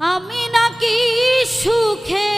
আমি নাকি সুখে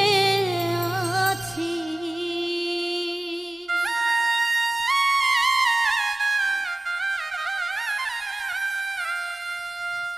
আছি?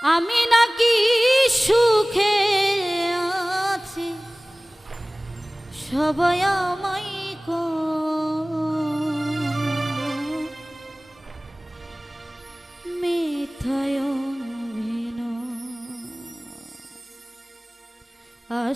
আমি নাকি সুখে আছি? সবাই আমায়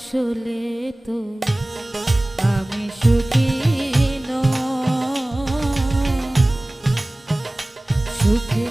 আসলে তো আমি সুখী। সুখে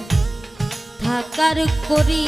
থাকার করি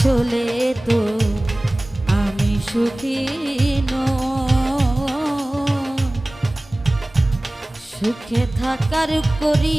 আসলে তো আমি সুখী সুখে থাকার করি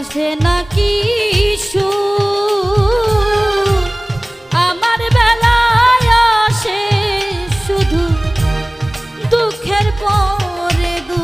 আসে নাকি সুখ। আমার বেলায় আসে শুধু দুঃখের পরে দু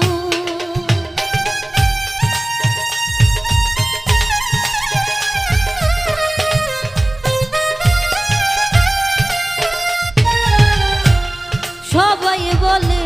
সবাই বলে,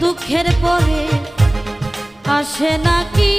দুঃখের পরে আসে নাকি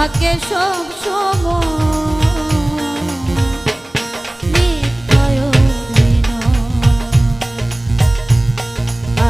থাকে সব সময়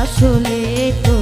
আসলে তো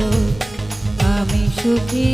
আমি সুখী।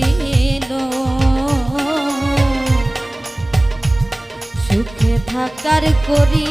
সুখে থাকার করি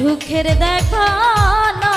সুখের দেখা না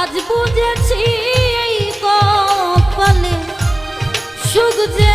আজ বুঝেছি এই কপালে সুখ জেলে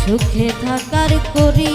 সুখে থাকার করি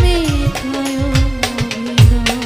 মিথ্যায় অভিনয়।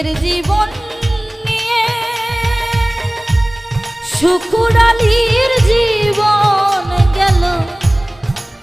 সুখের জীবন নিয়ে। শুকুরালির জীবন গেল,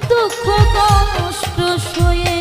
দুঃখ কষ্ট সয়ে।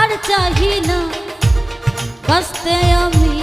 আর চাহি না বাঁচতে আমি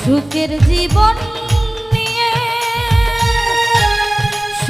সুখের জীবন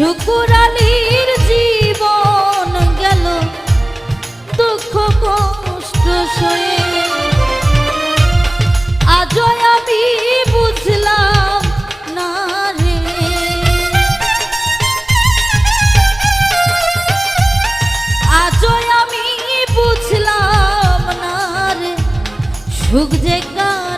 শুকুরালির জীবন গেল দুঃখ কষ্ট সয়ে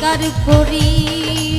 সুখে থাকার করি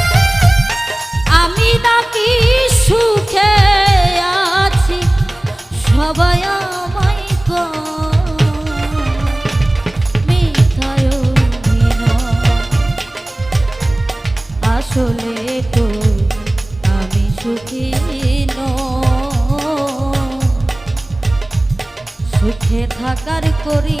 সুখে থাকার করি।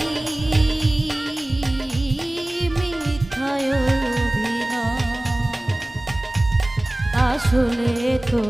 আসলে তো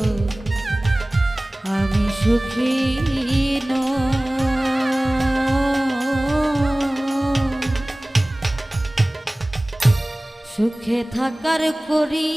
আমি সুখী নই। সুখে থাকার করি